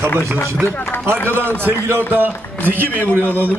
kablo açılışıdır. Arkadan sevgili orta Zeki Bey'i buraya alalım.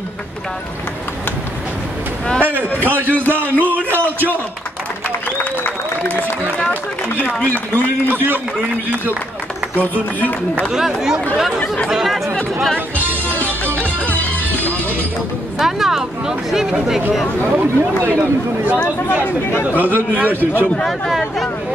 Evet karşınızda Nuri Alço. Müzik, müzik. Nuri'nin müziği yok mu? Nuri'nin müziği çal. Gazoz müziği yok mu? Sen ne aldın? O bir şey mi diyecektin? Gazoz müziği açtır çabuk.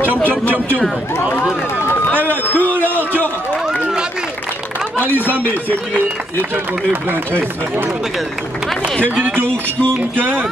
Çabuk çabuk çabuk çabuk. Evet Nuri Alço. Ali İhsan Bey sevgili Yeçen Komeri Franchise. Hani? Sevgili Coşkun Gel.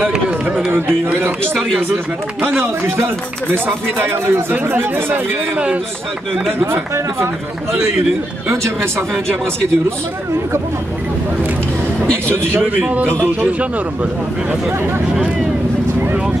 Herkes hemen hemen dünyada. Evet, alkışlar efendim. Hani alkışlar? Mesafeyi de ayarlıyoruz. Mesafeyi ayarlıyoruz. Lütfen. Lütfen, lütfen efendim. Araya girin. Önce mesafe, önce maske diyoruz. İlk sözü kime vereyim? Gazozcu. Çalışamıyorum böyle.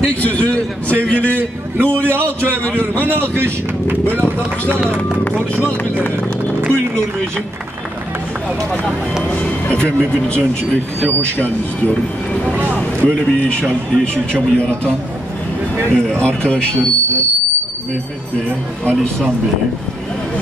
İlk sözü sevgili Nuri Alço'ya veriyorum. Hani alkış? Böyle alkışlarla konuşmaz bile. Buyurun Nuri Beyciğim. Efendim hepiniz öncelikle hoş geldiniz diyorum. Böyle bir yeşil, Yeşilçam'ı yaratan e, arkadaşlarımıza, Mehmet Bey'e, Ali İhsan Bey'e,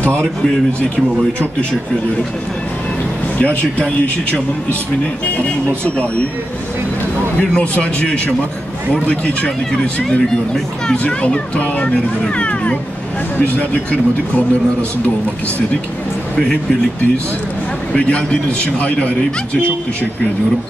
Tarık Bey'e ve Zeki Baba'ya çok teşekkür ederim. Gerçekten Yeşilçam'ın ismini anılması dahi bir nostalji yaşamak, oradaki içerideki resimleri görmek bizi alıp ta nerelere götürüyor. Bizler de kırmadık, onların arasında olmak istedik ve hep birlikteyiz. Ve geldiğiniz için ayrı ayrı hepinize çok teşekkür ediyorum.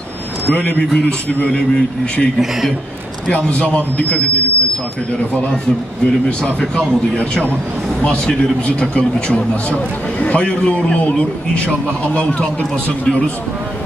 Böyle bir virüslü, böyle bir şey gününde yalnız zaman dikkat edelim mesafelere falan. Böyle mesafe kalmadı gerçi ama maskelerimizi takalım hiç olmazsa. Hayırlı uğurlu olur. İnşallah Allah utandırmasın diyoruz.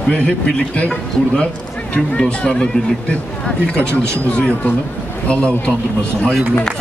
Ve hep birlikte burada tüm dostlarla birlikte ilk açılışımızı yapalım. Allah utandırmasın. Hayırlı olsun.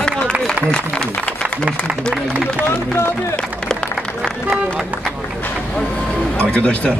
Coşkun Bey. Coşkun Bey. memnunum. Arkadaşlar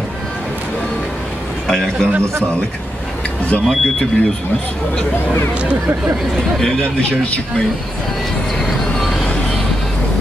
ayaklarınıza sağlık. Zaman kötü biliyorsunuz. Evden dışarı çıkmayın.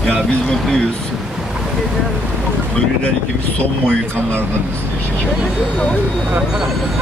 Ya biz mutluyuz. Nuriler ikimiz son Mohikanlardanız.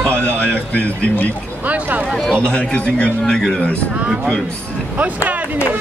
Hala ayaktayız dimdik. Maşallah. Allah herkesin gönlüne göre versin. Öpüyorum sizi. Hoş geldiniz.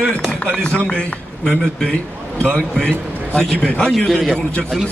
Evet Ali İhsan Bey, Mehmet Bey, Tarık Bey, Zeki Bey. Hangi gel. konuşacaksınız?